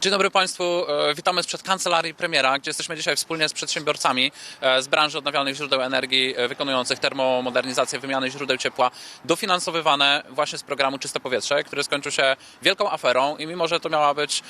Dzień dobry Państwu, E, witamy sprzed kancelarii premiera, gdzie jesteśmy dzisiaj wspólnie z przedsiębiorcami e, z branży odnawialnych źródeł energii e, wykonujących termomodernizację wymiany źródeł ciepła, dofinansowywane właśnie z programu Czyste Powietrze, który skończył się wielką aferą i mimo, że to miała być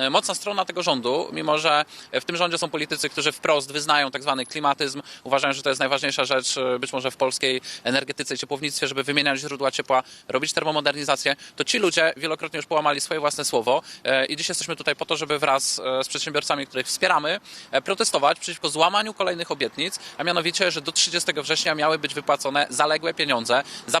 mocna strona tego rządu, mimo, że w tym rządzie są politycy, którzy wprost wyznają tak zwany klimatyzm, uważają, że to jest najważniejsza rzecz być może w polskiej energetyce i ciepłownictwie, żeby wymieniać źródła ciepła, robić termomodernizację, to ci ludzie wielokrotnie już połamali swoje własne słowo i dziś jesteśmy tutaj po to, żeby wraz e, z przedsiębiorcami, których wspieramy, e, protestować przeciwko złamaniu kolejnych obietnic, a mianowicie, że do 30 września miały być wypłacone zaległe pieniądze za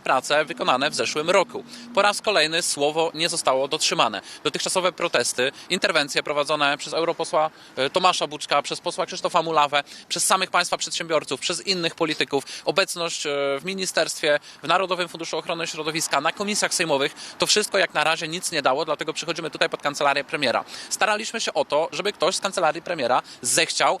prace wykonane w zeszłym roku. Po raz kolejny słowo nie zostało dotrzymane. Dotychczasowe protesty, interwencje prowadzone przez europosła e, Tomasza Buczka, przez posła Krzysztofa Mulawę, przez samych państwa przedsiębiorców, przez innych polityków, obecność w ministerstwie, w Narodowym Funduszu Ochrony Środowiska, na komisjach sejmowych, to wszystko jak na razie nic nie dało, dlatego przychodzimy tutaj pod kancelarię premiera. Staraliśmy się o to, żeby ktoś z kancelarii premiera zechciał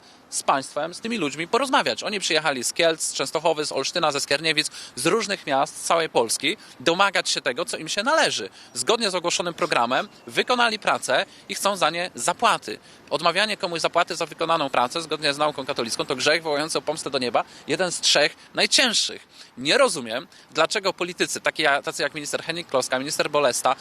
z państwem, z tymi ludźmi porozmawiać. Oni przyjechali z Kielc, z Częstochowy, z Olsztyna, ze Skierniewic, z różnych miast z całej Polski, domagać się tego, co im się należy. Zgodnie z ogłoszonym programem wykonali pracę i chcą za nie zapłaty. Odmawianie komuś zapłaty za wykonaną pracę, zgodnie z nauką katolicką, to grzech wołający o pomstę do nieba, jeden z trzech najcięższych. Nie rozumiem, dlaczego politycy, takie, tacy jak minister Henning Kloska, minister Bolesta,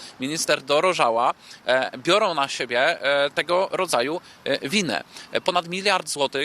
minister Dorożała, e, biorą na siebie e, tego rodzaju e, winę. Ponad miliard złotych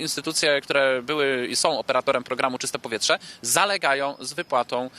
instytucje, które były i są operatorem programu Czyste Powietrze, zalegają z wypłatą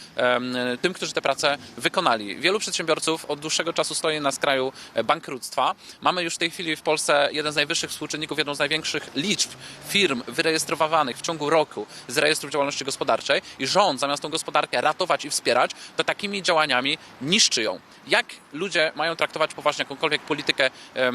tym, którzy tę pracę wykonali. Wielu przedsiębiorców od dłuższego czasu stoi na skraju e, bankructwa. Mamy już w tej chwili w Polsce jeden z najwyższych współczynników, jedną z największych liczb firm wyrejestrowanych w ciągu roku z rejestru działalności gospodarczej i rząd zamiast tą gospodarkę ratować i wspierać, to takimi działaniami niszczy ją. Jak ludzie mają traktować poważnie jakąkolwiek politykę e,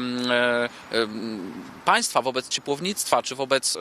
państwa wobec ciepłownictwa, czy wobec e,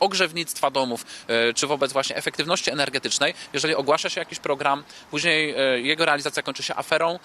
ogrzewnictwa domów, e, czy wobec właśnie efektywności energetycznej, jeżeli ogłasza się jakiś program, później e, jego realizacja kończy się aferą,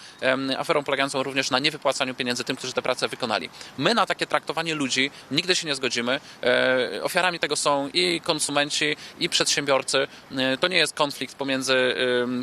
aferą polegającą również na niewypłacaniu pieniędzy tym, którzy tę pracę wykonali. My na takie traktowanie ludzi nigdy się nie zgodzimy. E, Ofiarami tego są i konsumenci, i przedsiębiorcy. E, To nie jest konflikt pomiędzy,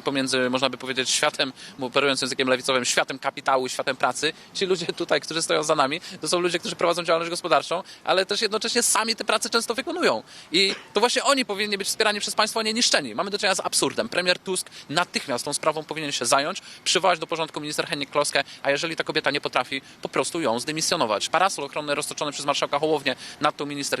pomiędzy można by powiedzieć, światem, operując językiem lewicowym, światem kapitału, światem pracy. Ci ludzie tutaj, którzy stoją za nami, to są ludzie, którzy prowadzą działalność gospodarczą, ale też jednocześnie sami te prace często wykonują. I to właśnie oni powinni być wspierani przez państwo, a nie niszczeni. Mamy do czynienia z absurdem. Premier Tusk natychmiast tą sprawą powinien się zająć, przywołać do porządku minister Henning Kloskę, a jeżeli ta kobieta nie potrafi, po prostu ją zdymisjonować. Parasol ochronny roztoczony przez marszałka Hołownię nad tą minister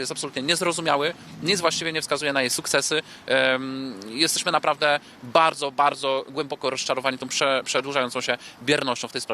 jest absolutnie niezrozumiały, nic właściwie nie wskazuje na jej sukcesy. Em, Jesteśmy naprawdę bardzo, bardzo głęboko rozczarowani tą prze, przedłużającą się biernością w tej sprawie.